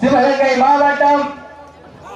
சிவகங்கை மாவட்டம்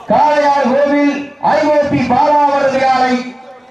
காளையார் கோவில் ஐஓபி பாலாவரது காலை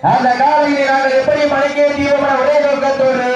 அந்த காலையை நாங்கள் எப்படி மலைக்கே தீவிரமான ஒரே நோக்கத்தோடு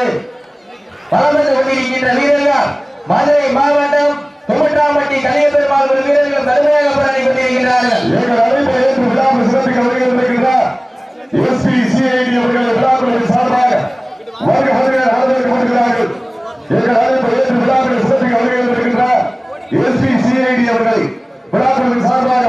வளர்ந்து கொண்டிருக்கின்ற வீரர்கள் மதுரை மாவட்டம் குமட்டாம்பட்டி கலியபெருமாள் ஒரு வீரர்கள் கடுமையாக போராடி கொண்டிருக்கிறார்கள் எங்கள் அழைப்பை ஏற்று விழாவில் சிறப்பிக்க வருகின்றிருக்கின்றார் எஸ்பி சிஐடி அவர்கள் விழாக்களின் சார்பாக வருக எங்கள் அழைப்பை ஏற்று விழாவில் சிறப்பிக்க வருகின்றிருக்கின்றார் சிஐடி அவர்கள் விழாக்களின் சார்பாக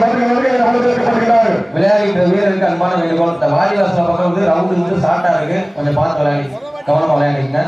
விளையாடுகின்ற வீரருக்கு அன்பான வேண்டுகோள். இந்த வாலிவாசல பக்கம் வந்து ரவுண்டு வந்து ஷார்ட்டா இருக்கு. கொஞ்சம் பார்த்து விளையாடி கவனமா விளையாடுங்க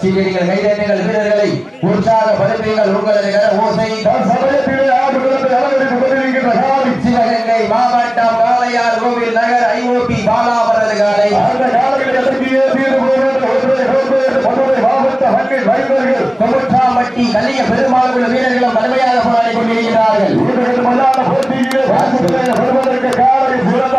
சீக்கிரங்கள் கைதேட்டங்கள் வீரர்களை உற்சாக படுத்துங்கள் உங்களது கர ஓசை. தன் சமயத்திலே ஆண்டு குலத்தை அலங்கரித்துக் கொண்டிருக்கின்ற காலை. சிவகங்கை மாவட்டம் காளையார் கோவில் நகர் ஐஓபி பாலாவரது காலை அந்த காலையில் இறங்கியே தீர்வு போகின்ற ஒன்றை ஒன்று மதுரை மாவட்ட மக்கள் வைத்தவர்கள் குமுற்றாம்பட்டி கலிய பெருமாள் உள்ள வீரர்களும் கடுமையாக போராடி கொண்டிருக்கிறார்கள் வீரர்கள் மல்லாத போட்டியிலே வாசிப்பிலே வருவதற்கு காலை சிறந்த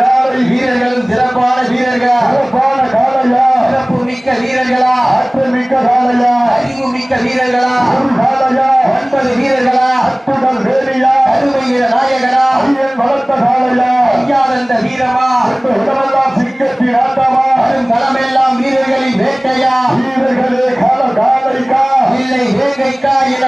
காலை வீரர்களும் சிறப்பான வீரர்களா? சிறப்பான காலையா சிறப்பு மிக்க வீரர்களா? ஆற்றல் மிக்க காலையா அறிவு மிக்க வீரர்களா? ஒரு காலையா ஒன்பது வீரர்களா? அத்துடன் வேலியா? அருமை வீர நாயகனா? ஐயன் வளர்த்த காலையா ஐயானந்த வீரமா? இந்த இடமெல்லாம் சிங்கத்தின் ஆட்டமா? வரும் களமெல்லாம் வீரர்களின் வேட்டையா? வீரர்களே கால காலைக்கா இல்லை வேங்கைக்கா என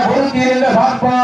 பொறுத்திருந்த பார்ப்பா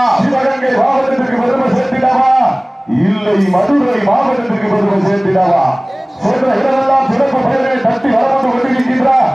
இல்லை மதுரை மாவட்டத்திற்கு பெருமை சேர்த்திடவா சென்ற இடமெல்லாம் சிறப்பு பெயர்களை தட்டி வளர்ந்து கொண்டிருக்கின்றார்.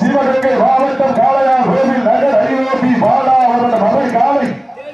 சிவகங்கை மாவட்டம் காளையார் கோவில் நகர் ஐஓபி பாலா அவரது மகள் காலை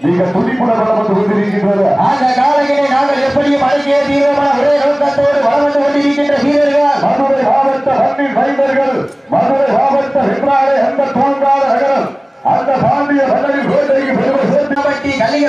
மிக துடிப்புடன் வளர்ந்து கொண்டிருக்கின்றது. அந்த காலையிலே நாங்கள் எப்படியும் அழைக்கே தீவிரமான ஒரே நோக்கத்தோடு வளம் வந்து கொண்டிருக்கின்ற வீரர்கள். மதுரை மாவட்ட மண்ணின் மைந்தர்கள் மதுரை மாவட்ட வென்றாலே அந்த தூங்காத நகரம். அந்த பாண்டிய மன்னரின் கோட்டைக்கு பெருமை சேர்த்து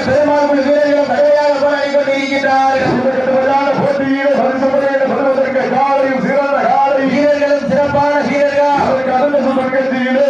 பெருமாள் உள்ள வீரர்களும் கடுமையாக போராடி கொண்டிருக்கின்றார்கள் இந்த கடுமையான போட்டியிலே பரிசு பெறுகின்ற பெறுவதற்கு காலையும் சிறந்த காலை வீரர்களும் சிறப்பான வீரர்கள் அதற்கு அடுத்த சுபகத்தியிலே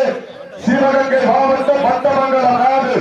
சிவகங்கை மாவட்டம் பட்டமங்கலம் நாடு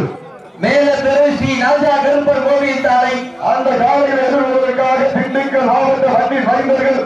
மேல தெரு ஸ்ரீ ராஜா கருப்பர் கோவில் தாலை அந்த காலையில் எதிர்கொள்வதற்காக திண்டுக்கல் மாவட்ட வண்டி மைந்தர்கள்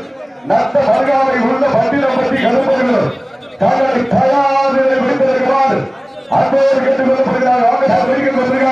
நத்த மருகாமை உள்ள பட்டினப்பட்டி கருப்பர்கள் தங்களை தயார் நிலை விடுத்திருக்கிறார். அன்போடு கேட்டுக் கொள்ளப்படுகிறார். வாங்க சார் வெடிக்கல் வந்துருங்க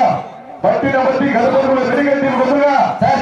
பட்டினப்பட்டி கருப்பர்கள் வெடிக்கத்தில் வந்துருங்க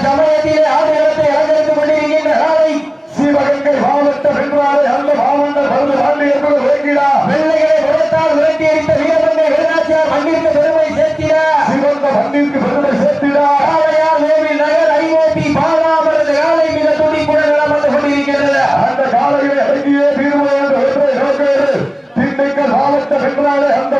சமயத்திலே ஆடுகளத்தை அலங்கரித்துக் கொண்டிருக்கின்ற காலை சிவகங்கை மாவட்டம் என்றாலே அந்த மாவட்ட மருந்து பாண்டியர்கள் வேங்கிடா வெள்ளைகளை விடத்தால் விரட்டி அடித்த வீரமங்கை வேலாச்சியார் மண்ணிற்கு பெருமை சேர்த்திட சிவந்த மண்ணிற்கு பெருமை சேர்த்திடா காளையார் கோவில் நகர் ஐஓபி பாலாமரது காலை மிக துடிப்புடன் வலம் வந்து கொண்டிருக்கின்றது அந்த காலையில் அடங்கியே தீர்வு என்ற ஒன்றை நோக்கோடு திண்டுக்கல் மாவட்டம் என்றாலே அந்த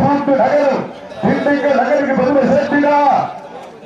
பூட்டு நகரம் திண்டுக்கல் நகருக்கு பெருமை சேர்த்திடா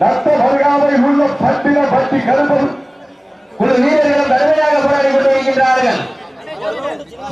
நத்த மருகாமை உள்ள பட்டின பட்டி கருப்பம் குழு வீரர்களும் கடுமையாக போராடி கொண்டிருக்கின்றார்கள்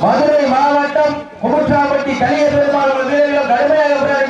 மதுரை மாவட்டம் குமுற்றாம்பட்டி கலிய பெருமாள் வீரர்களும் கடுமையாக போராடி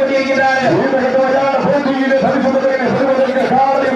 கட்டுமையான போட்டியிலே பரிசு பெறுவதற்கு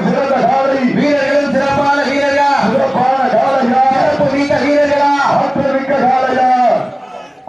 சிறந்த வீரர்களும் சிறப்பான வீரர்களா? சிறப்பான காலையா சிறப்பு மிக்க வீரர்களா? ஆற்றல் மிக்க காலையா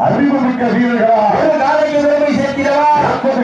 அறிவு மிக்க வீரர்களா? ஒரு காலைக்கு பெருமை சேர்த்திடவா?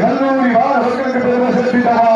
கல்லூரி மாணவர்களுக்கு பெருமை சேர்த்திடவா?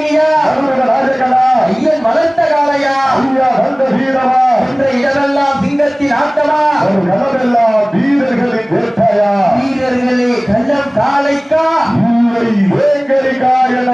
கல்லூரி ராஜகலா ஐயன் வளர்த்த காளையா? ஐயா வந்த வீரமா? என்ற இடமெல்லாம் சிங்கத்தின் ஆட்டமா? ஒரு களமெல்லாம் வீரர்களின் வேட்டையா? வீரர்களே கள்ளம் காளைக்கா? இல்லை வேங்கரிக்கா என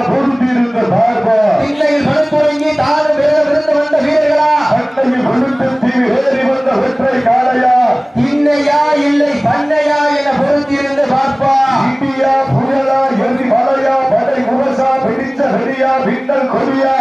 பிடிச்ச வெடியா பின்னல் கொடியா?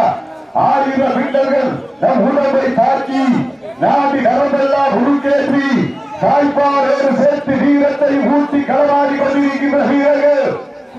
ஆயிரம் பின்னல்கள் நம் உடம்பை தாக்கி நாடி நரம்பெல்லாம் உருக்கேற்றி தாய்ப்பாரோடு சேர்த்து வீரத்தை ஊட்டி களமாடி கொண்டிருக்கின்ற வீரர்கள்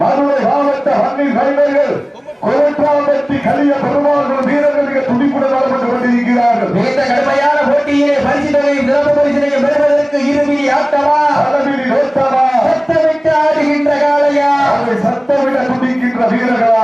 மதுரை மாவட்ட மண்ணின் மைந்தர்கள் கோட்டாம்பட்டி கலிய பெருமாள் வீரர்கள் மிக துடிப்புடன் வளர்ந்து கொண்டிருக்கிறார்கள். இந்த கடுமையான போட்டியிலே பரிசு தொகையும் சிறப்பு பரிசினையும் பெறுவதற்கு இருமிடி ஆட்டமா? அளவில் நோட்டமா? சத்தமிட்டு ஆடுகின்ற காளையா? அதை சத்தமிட துடிக்கின்ற வீரர்களா?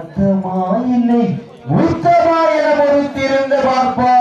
வீரர்களை சத்தமா இல்லை உத்தமா என பொறுத்திருந்து பார்ப்பா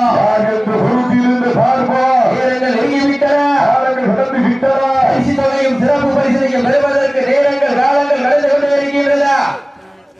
என்று பொறுத்திருந்து பார்ப்போம் நேரங்கள் நெருங்கிவிட்டன காலங்கள் கடந்து விட்டனா பரிசு தொகையும் சிறப்பு பரிசினையும் பெறுவதற்கு நேரங்கள் காலங்கள் கடந்து கொண்டு வருகின்றன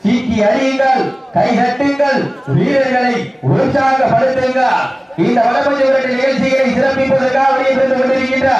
சீக்கி அடியுங்கள் கை தட்டுங்கள் வீரர்களை உற்சாகப்படுத்துங்கள். இந்த வடமஞ்சு நிகழ்ச்சிகளை சிறப்பிப்பதற்காக கொண்டிருக்கின்ற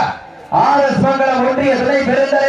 ஆர் எஸ் மங்கலம் ஒன்றிய துணை பெருந்தலைவர்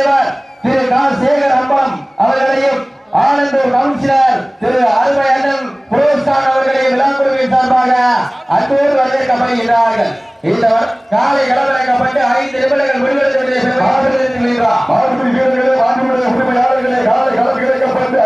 திருச்செந்தூர் காலை கடமைக்கப்பட்டு ஐந்து நிமிடங்கள் முடிவெடுக்கின்ற காலை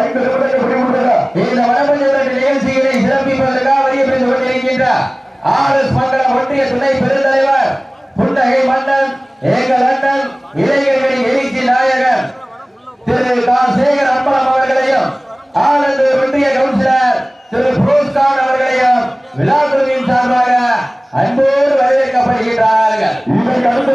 ஐந்து நிமிடங்கள் முடிவுள்ளன இந்த வடபஞ்சவரன் நிகழ்ச்சிகளை சிறப்பிப்பதற்காக வரிய பெற்று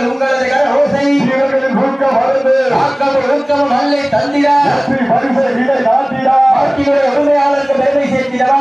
உற்சாகப்படுத்துங்கள் உங்களது ஓசை ஆக்கமும் ஊக்கமும் நல்லை ஆட்சியுடைய உரிமையாளருக்கு பெருமை சேர்த்திடவா?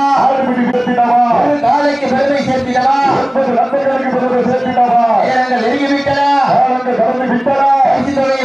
காலைக்கு பெருமை சேர்த்திடவா? நேரங்கள் நெருங்கிவிட்டன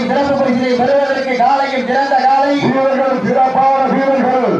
சிறப்பு பரிசினை பெறுவதற்கு காலையும் சிறந்த காலை வீரர்கள் சிறப்பான வீரர்கள்.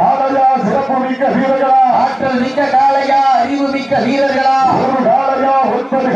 காலையா சிறப்பு மிக்க வீரர்களா? ஆற்றல் மிக்க காளையா அறிவு மிக்க வீரர்களா? ஒரு காலையா ஒன்பது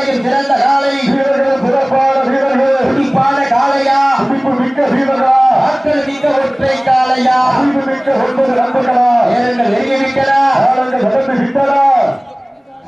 காலையும் சிறந்த காலை. வீரர்கள் சிறப்பான வீரர்கள். துடிப்பான காளையா. துடிப்பு மிக்க வீரர்களா. ஆற்றல் மிக்க ஒற்றை காளையா. அறிவு மிக்க ஒன்பது நண்பர்களா. நேரங்கள் நெருங்கிவிட்டன காலங்கள் கடந்து விட்டனா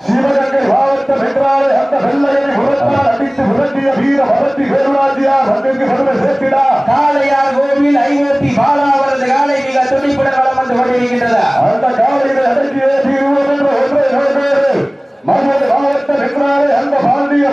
சிவகங்கை மாவட்டம் என்றாலே அந்த வெள்ளையனை உரத்தால் அடித்து உரத்திய வீர பரத்தி வேலுராஜியார் வந்திற்கு பெருமை சேர்த்திடா. காளையார் கோவில் ஐநூத்தி பாலா அவரது காலை மிக துடிப்புடன் வளம் வந்து கொண்டிருக்கின்றது. அந்த காலையில் அடக்கியே தீர்வோம் என்ற ஒன்றை நோக்கோடு மதுரை மாவட்டம் என்றாலே அந்த பாண்டிய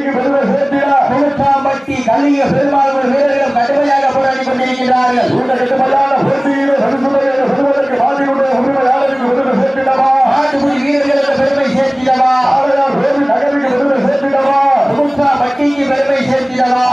மன்னரி கோட்டைக்கு பெருமை சேர்த்திடா கூட்டாம்பட்டி கலிங்க பெருமாள் வீரர்களும் கடுமையாக போராடி கொண்டிருக்கிறார்கள் இந்த கடுமையான போட்டியிலே பரிசுமையை பெறுவதற்கு பாண்டியுடைய உரிமையாளருக்கு பெருமை சேர்த்திடவா? நாட்டுப்புடி வீரர்களுக்கு பெருமை சேர்த்திடவா? ஆலையார் வேறு நகருக்கு பெருமை சேர்த்திடவா? கூட்டாம்பட்டிக்கு பெருமை சேர்த்திடவா?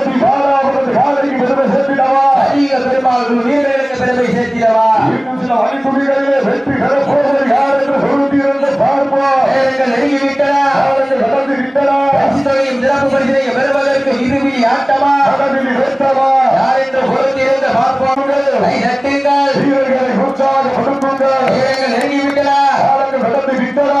பாலாவரது காலைக்கு பெருமை சேர்த்திடவா? கலிங்க பெருமாள் வீரர்களுக்கு பெருமை சேர்த்திடவா இன்னும் சில மணித்துளிகளிலே வெற்றி பெறப்போவது யார் என்று சொல்லியிருந்த பார்ப்போம் நேரங்கள் நெருங்கிவிட்டன காலையில் கடந்து விட்டனா பரிசு தொகையும் சிறப்பு பரிசினை பெறுவதற்கு இறுதி ஆட்டமா? கடலில் வெட்டவா யார் என்று பொறுத்திருந்த பார்ப்போம் கை தட்டுங்கள் வீரர்களை உற்சாகப்படுத்துங்கள் நேரங்கள் நெருங்கிவிட்டன காலங்கள் கடந்து விட்டனா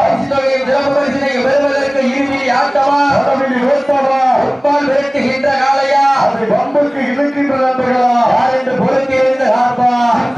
பரிசு தொகையும் சிறப்பு பரிசினை பெறுவதற்கு இறுதி ஆட்டமா? கடலில் வெட்டவா உட்பால் விரட்டுகின்ற காளையா? அதை பம்புக்கு இழுக்கின்ற நண்பர்களா? யார் என்று பொறுத்திருந்த பார்ப்பா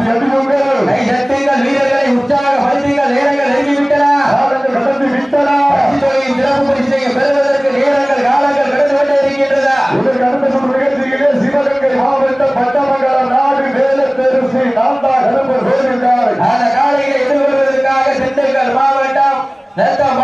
எதிருங்கள் கை தட்டுங்கள் வீரர்களை உற்சாகப்படுத்துங்கள் நேரங்கள் நெருங்கிவிட்டன காலங்கள் கடந்து விட்டனா பரிசு தொகையும் சிறப்பு பரிசினை பெறுவதற்கு நேரங்கள் காலங்கள் கடந்து கொண்டே இருக்கின்றன இதற்கு அடுத்த சுற்று நிகழ்ச்சியிலே சிவகங்கை மாவட்டம் பட்டமங்கலம் நாடு வேலத்தேரு ஸ்ரீ நாந்தா கருப்பர் கோவில்காரை அந்த காலையில எதிர்கொள்வதற்காக திண்டுக்கல் மாவட்டம் நத்தம்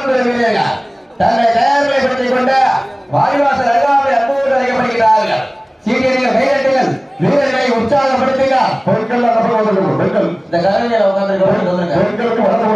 கருப்பன்புரம் வீரர்கள். தங்களை தயார்நிலைப்படுத்திக் கொண்டு வாடிவாசல் அருகாமை அன்போடு அழைக்கப்படுகிறார்கள். சீட்டியர்கள் கைதட்டுகள் வீரர்களை நபர் வந்திருக்கும் பெண்கள். இந்த கலைஞர் உட்கார்ந்து பெண்களுக்கு வளர்ந்து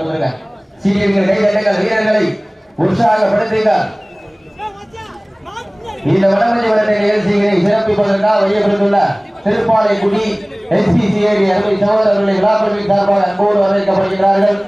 வந்துருங்க. சீட்டியர்கள் கைதட்டுகள் வீரர்களை உற்சாகப்படுத்துங்கள் இந்த வடமஞ்சி விரட்டை நிகழ்ச்சிகளை சிறப்பிப்பதற்காக வையப்படுத்துள்ள திருப்பாலைக்குடி எஸ்பிசிஐடி அருமை சகோதரர்களை விழாக்குழுவின் சார்பாக அன்போடு வரவேற்கப்படுகிறார்கள்.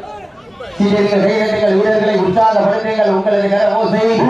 சீரியர்கள் கைகட்டுகள் வீரர்களை உற்சாகப்படுத்துங்கள் உங்களது கர ஓசை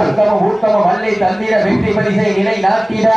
அர்த்தமும் ஊக்கமும் வள்ளி தந்திர வெற்றி பரிசை நிலை நாட்டிட.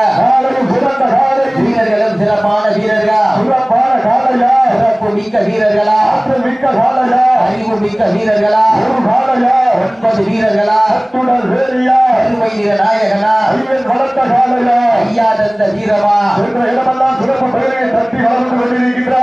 வீரர்களும் சிறப்பான வீரர்களா. சிறப்பான காலையா. சிறப்பு மிக்க வீரர்களா. ஆற்றல் மிக்க காலையா. அறிவு மிக்க வீரர்களா. ஒரு காலையா. ஒன்பது வீரர்களா. அத்துடன் வேலியா. அருமை வீர நாயகனா. ஐயன் வளர்த்த காலையா. ஐயா தந்த வீரமா. என்ற இடமெல்லாம் சிறப்பு பெயரை தட்டி வளர்ந்து கொண்டிருக்கின்ற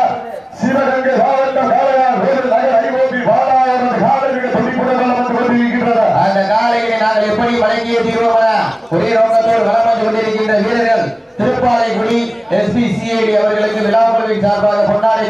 சிவகங்கை மாவட்டம் காளையார் வேறு நகர் ஐஓபி பாலாவரது காலையில் துடிப்புடன் வளர்ந்து கொண்டிருக்கின்றன அந்த காலையிலே நாங்கள் எப்படி வழங்கிய தீர்வோமன ஒரே நோக்கத்தோடு வளம் வந்து கொண்டிருக்கின்ற வீரர்கள் திருப்பாலைக்குடி எஸ்பி சிஐடி அவர்களுக்கு விழாக்குழுவின் சார்பாக பொன்னாடை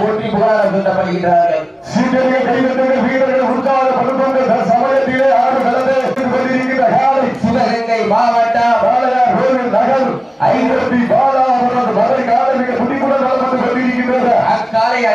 சூட்டப்படுகிறார்கள் சீக்கிரம் கைவிட்டுங்கள் வீரர்கள் உற்சாகப்படுத்துங்கள் சமயத்திலே ஆறு கலந்து கொண்டிருக்கின்ற காலை சிவகங்கை மாவட்டம் காளையார் வேறு நகர் ஐஓபி பாலாவரது மதுரை காலை மிக துடிப்புடன் வளர்ந்து கொண்டிருக்கின்றன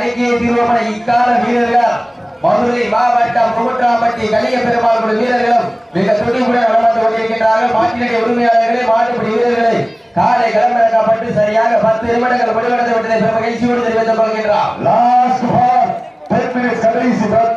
அடக்கிய தீர்வோமன இக்கால வீரர்கள் மதுரை மாவட்டம் குமுற்றாம்பட்டி கலிய பெருமாள் குழு வீரர்களும் மிக துடிப்புடன் வளம் வந்து கொண்டிருக்கின்றார்கள். மாட்டினுடைய உரிமையாளர்களே மாட்டுப்பிடி வீரர்களை காலை களமிறக்கப்பட்டு சரியாக பத்து நிமிடங்கள் முடிவடைந்து விட்டதை பெரும் மகிழ்ச்சியோடு தெரிவித்துக் கொள்கின்றார். லாஸ்ட் பால் டென் மினிட்ஸ் கடை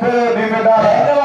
கொண்டிருக்கிறார் எங்கம்மா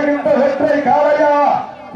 சீறி காய்கின்ற வெற்றை காளையா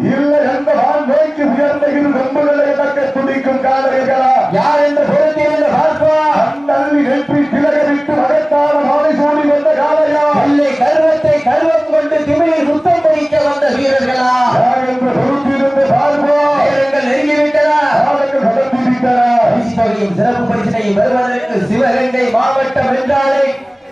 இல்லை எந்த வான் நோக்கி உயர்ந்த இரு கொம்புகளை தக்க துடிக்கும் காளைகளா யார் என்று பொறுத்திருந்து பார்ப்போம். அண்ணி நெற்றி திலகரிட்டு மகத்தான மாலை சூடி வந்த காளையா வெள்ளை கர்வத்தை கர்வம் கொண்டு திமிழில் சுத்தம் முடிக்க வந்த வீரர்களா? யார் என்று பொறுத்திருந்து பார்ப்போம் நேரங்கள் நெருங்கிவிட்டன. காலங்கள் பரிசுத்தொகையும் சிறப்பு பரிசினையும் பெறுவதற்கு சிவகங்கை மாவட்டம் வென்றாலே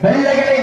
வெள்ளைகளை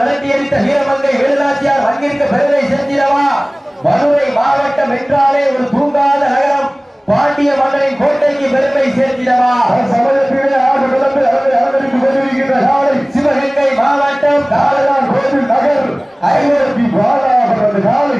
விரட்டியடித்த வீரமங்கை வேலுநாச்சியார் பங்கிற்கு பெருமை என்றாலே ஒரு தூங்காத நகரம். பாண்டிய மன்னரின் கோட்டைக்கு பெருமை சேர்த்திடவா? சமயத்திலே சிவகங்கை மாவட்டம் காலையார் கோவில் நகர். ஐநூத்தி பாலாபுரம் காலை.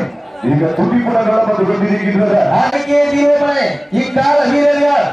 இங்க துடிப்புடன் நடந்து கொண்டிருக்கின்றன. அன்னைக்கே தீர்மானே இக்கால வீரர்கள்.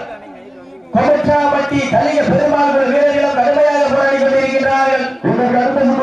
கொமற்றாம்பட்டி கலிக பெருமாள் வீரர்களும் கடுமையாக போராடி கொண்டிருக்கிறார்கள்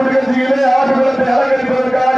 நிகழ்ச்சியிலே ஆடுகளத்தை அலங்கரிப்பதற்காக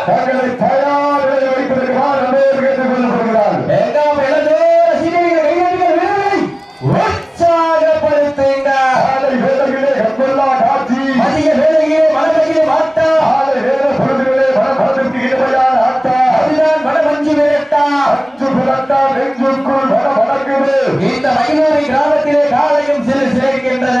வணங்குது இந்த மயிலூரி கிராமத்திலே காலையும் சிறு சிறைக்கின்றன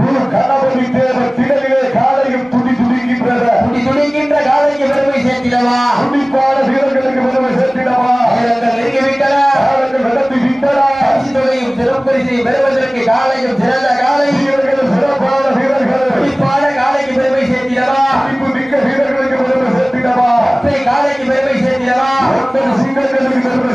ஒரு கணபதி தேவர் திடலிலே காலையும் துடி துடிக்கின்றன துடி துடிக்கின்ற காலைக்கு பெருமை சேர்த்திடவா துடிப்பான வீரர்களுக்கு பெருமை சேர்த்திடவா நேரங்கள் நெருங்கிவிட்டன காலங்கள் நடத்தி விட்டனா பரிசு தொகையும் சிறப்பரிசை பெறுவதற்கு காலையும் சிறந்த காலை வீரர்கள் சிறப்பான வீரர்கள் துடிப்பான காலைக்கு பெருமை சேர்த்திடவா துடிப்பு மிக்க வீரர்களுக்கு பெருமை சேர்த்திடவா ஒற்றை காலைக்கு பெருமை சேர்த்திடவா ஒன்பது சிங்கங்களுக்கு பெருமை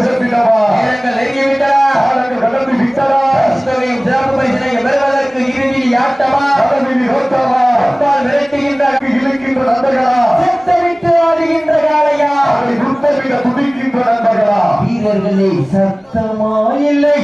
சேர்த்திடவா நேரங்கள் நெருங்கிவிட்டன காலங்கள் நடத்தி விட்டனா பரிசு தொகையும் சிறப்பு பரிசினையும் பெறுவதற்கு இறுதி ஆட்டமா கடலில் ரோட்டாவா அப்பால் விரட்டுகின்ற இழுக்கின்ற நண்பர்களா? சத்தமிட்டு ஆடுகின்ற காளையா? அவரை துத்தமிட துடிக்கின்ற நண்பர்களா? வீரர்களே சத்தமா இல்லை.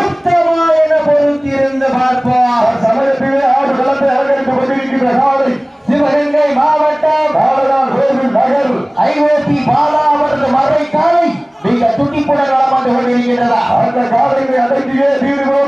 உத்தமா என பொறுத்திருந்து பார்ப்போம். சமயத்திலே ஆடு களத்தை அலங்கரித்துக் கொண்டிருக்கின்ற காலை சிவகங்கை மாவட்டம். காலையார் கோவில் நகர். ஐஓபி பாலா அவரது மறை காலை மிக துடிப்புடன் வளம் வந்து கொண்டிருக்கின்றதா? அந்த காலையை ஒன்றை ஒன்றேறு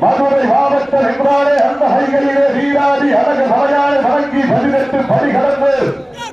மதுரை மாவட்டம் என்றாலே அந்த ஹைகளிலே வீராதி அழகு சமையான வழங்கி பதினெட்டு படி கடந்து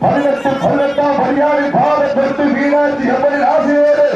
பதினெட்டு பதினெட்டாம் படியாடி பாதப்பட்டு மீனாட்சி எவ்வளவு ஆசையோடு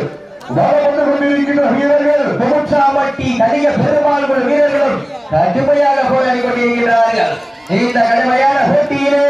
வளம் கொண்டிருக்கின்ற வீரர்கள் துமுச்சாம்பட்டி கலிய பெருமாள் வீரர்களும் கடுமையாக போராடி கொண்டிருக்கிறார்கள் இந்த கடுமையான போட்டியிலே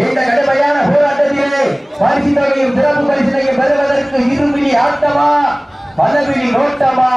இந்த கடுமையான போராட்டத்திலே பரிசு தொகையும் சிறப்பு பரிசினையும் பெறுவதற்கு இருபிடி ஆட்டமா? பலவிழி நோட்டமா?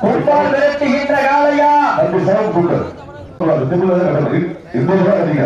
ஃபுட்பால் விரட்டுகின்ற இன்னொரு நீங்க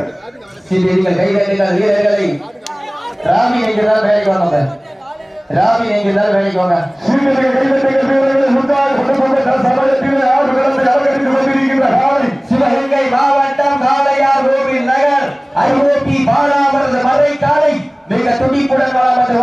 சிறியர்கள் கைதட்டுங்கள் வீரர்களை. ராமி என்கிறார் வேலைக்கு வாங்க ராமி என்கிறார் வேலைக்கு வாங்க. சிவகங்கை மாவட்டம் காளையார் கோவில் நகர். ஐஓபி பாலாவரது மறை காலை மிக துடிப்புடன் வளம் வந்து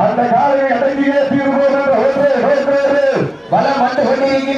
அந்த காலையை அடக்கியே தீர்வோம் என்ற ஒன்றே ஒன்றேறு வளம் வந்து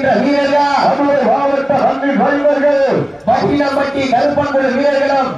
கொண்டிருக்கின்ற வீரர்கள்? மதுரை மாவட்ட அன்னி டிரைவர்கள் பட்டினம்பட்டி கருப்பன்குழு வீரர்களும்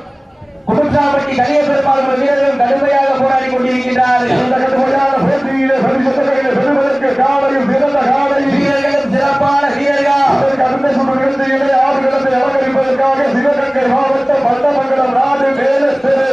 குமுற்றாம்பட்டி கலிய பெருமாள் வீரர்களும் கடுமையாக போராடி கொண்டிருக்கின்றார்கள். இந்த கடுமையான போட்டியிலே பரிசுத்தகையிலே பெறுவதற்கு காலையும் சிறந்த காலை வீரர்களும் சிறப்பான வீரர்கள். அதற்கு அடுத்த சுற்று நிகழ்ச்சியிலே ஆறு களத்தை அலங்கரிப்பதற்காக சிவகங்கை மாவட்டம் பட்டமங்கலம் நாடு மேலே தெரு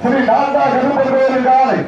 ஸ்ரீ நாந்தா கருப்பன் கோவில் காலை.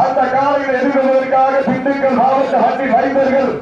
அந்த காலையில் எதிர்கொள்வதற்காக திண்டுக்கல் மாவட்ட வண்டி வைப்பர்கள்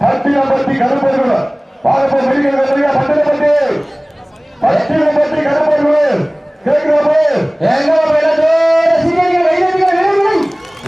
பட்டினப்பட்டி கருப்பர்கள் பார்ப்போம் வெளியில் பட்டினப்பட்டி பட்டினப்பட்டி கருப்பர்கள் கேட்கிறோமே எங்க விளக்கோட சிறியர்கள் வைரவிகள் வீரர்களை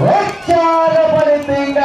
உற்சாகப்படுத்துங்க.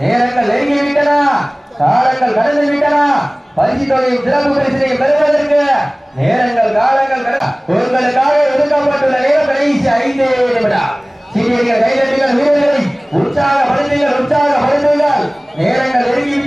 நேரங்கள் நெருங்கி விட்டன. காலங்கள் கடந்து விட்டன. பரிசு தொகையும் சிறப்பு பரிசினை பெறுவதற்கு நேரங்கள் காலங்கள் உங்களுக்காக ஒதுக்கப்பட்டுள்ள நேரம் கடைசி ஐந்தே நிமிடம். சிறியர்கள் கைதட்டுங்கள் வீரர்களை. உற்சாகப்படுத்துங்கள் உற்சாகப்படுத்துங்கள். நேரங்கள் நெருங்கி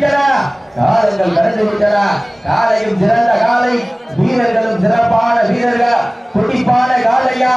காலங்கள் கடந்து விட்டன காலையும் சிறந்த காலை வீரர்களும் சிறப்பான வீரர்கள். துடிப்பான காலையா?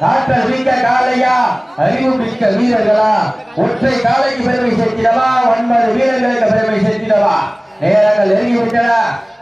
ஆற்றல் மிக்க காலையா? அறிவு மிக்க வீரர்களா? ஒற்றை காலைக்கு பெருமை சேர்த்திடவா? ஒன்பது வீரர்களுக்கு பெருமை சேர்த்திடவா? நேரங்கள் நெருங்கி விட்டன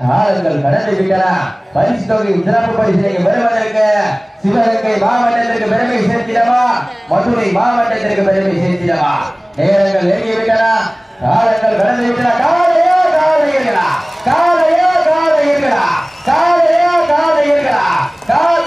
காலங்கள் கடந்து விட்டன பரிசு தொகை சிறப்பு பரிசு பெறுவதற்கு சிவகங்கை மாவட்டத்திற்கு பெருமை சேர்த்திடவா? மதுரை மாவட்டத்திற்கு பெருமை சேர்த்திடவா? நேரங்கள் நெருங்கி விட்டன காலங்கள் கடந்து விட்டன காலையா காலையர்களா காலையா காலையர்களா காலையா காலையர்களா கால்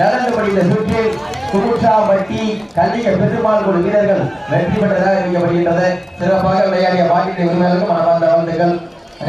நடந்து முடிந்த சுற்றில் குமுட்சா குமுட்சாம்பட்டி கல்லிய பெருமாள் குழு வீரர்கள் வெற்றி பெற்றதாக அறிவிக்கப்படுகின்றது. சிறப்பாக விளையாடிய மாட்டின் உரிமையாளருக்கு மனமார்ந்த வாழ்த்துக்கள்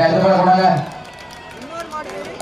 அடுத்த மாதிரி கொண்டாங்க.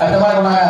அடுத்த மாதிரி கொண்டாங்க.